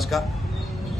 नमस्कार.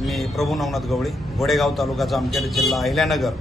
मी प्रभू नवनाथ गवळी गोडेगाव तालुका जामखेड जिल्हा अहिल्यानगर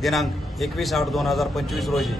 दिनांक एकवीस आठ दोन हजार पंचवीस रोजी.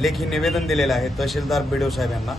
लेखी निवेदन दिलेलं आहे तहसीलदार बिडो साहेब यांना.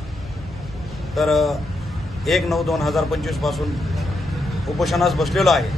तर एक नऊ दोन हजार पंचवीसपासून उपोषणास बसलेलो आहे.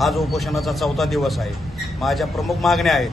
आज उपोषणाचा चौथा दिवस आहे. माझ्या प्रमुख मागण्या आहेत.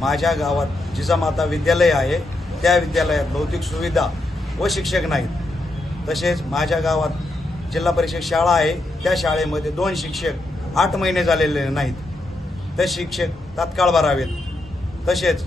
माझ्या गावात जिजामाता विद्यालय आहे. त्या विद्यालयात भौतिक सुविधा व शिक्षक नाहीत. तसेच माझ्या गावात जिल्हा परिषद शाळा आहे. त्या शाळेमध्ये दोन शिक्षक आठ महिने झालेले नाहीत. ते शिक्षक तात्काळ भरावेत. तसेच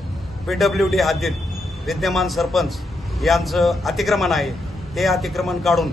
पी डब्ल्यू डी हद्दीत विद्यमान सरपंच यांचं अतिक्रमण आहे. ते अतिक्रमण काढून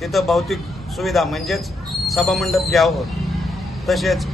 तिथं भौतिक सुविधा म्हणजेच सभामंडप घ्यावं. तसेच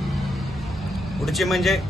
पुढची म्हणजे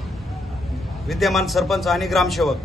विद्यमान सरपंच आणि ग्रामसेवक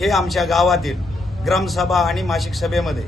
हे आमच्या गावातील ग्रामसभा आणि मासिक सभेमध्ये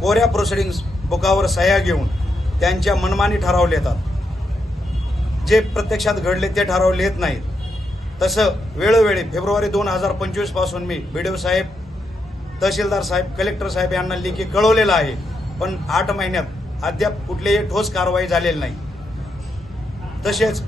कोऱ्या प्रोसिडिंग्स बुकावर सह्या घेऊन त्यांच्या मनमानी ठराव लिहितात. जे प्रत्यक्षात घडले ते ठराव लिहित नाहीत. तसं वेळोवेळी फेब्रुवारी दोन हजार पंचवीसपासून मी ओ साहेब तहसीलदार साहेब कलेक्टर साहेब यांना लेखी कळवलेलं आहे. पण आठ महिन्यात अद्याप कुठलीही ठोस कारवाई झालेली नाही. तसेच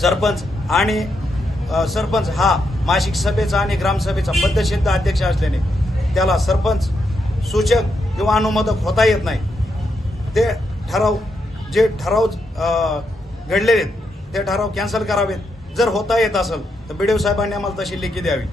सरपंच आणि सरपंच हा मासिक सभेचा आणि ग्रामसभेचा पद्धतसिद्ध अध्यक्ष असल्याने त्याला सरपंच सूचक किंवा अनुमोदक होता येत नाही. ते ठराव जे ठराव घडलेले आहेत, ते ठराव कॅन्सल करावेत. जर होता येत असेल तर बीडीओ साहेबांनी आम्हाला तशी लेखी द्यावी.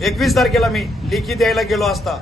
एकवीस तारखेला मी लेखी द्यायला गेलो असता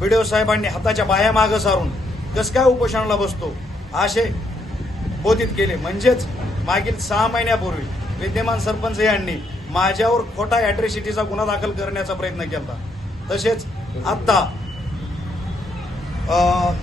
बीडीओ साहेबांनी हाताच्या बाया मागं सारून कसं काय उपोषणाला बसतो असे बोधित केले. म्हणजेच मागील सहा महिन्यापूर्वी विद्यमान सरपंच यांनी माझ्यावर खोटा ॲट्रिसिटीचा गुन्हा दाखल करण्याचा प्रयत्न केला. तसेच आत्ता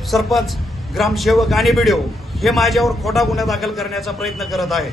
सरपंच ग्रामसेवक आणि बीडीओ हे माझ्यावर खोटा गुन्हा दाखल करण्याचा प्रयत्न करत आहे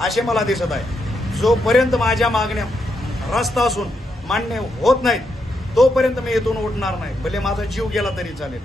असे मला दिसत आहे. जोपर्यंत माझ्या मागण्या रस्ता असून मान्य होत नाहीत तोपर्यंत मी येथून उठणार नाही. भले माझा जीव गेला तरी चालेल.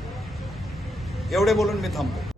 एवढे बोलून मी थांबतो.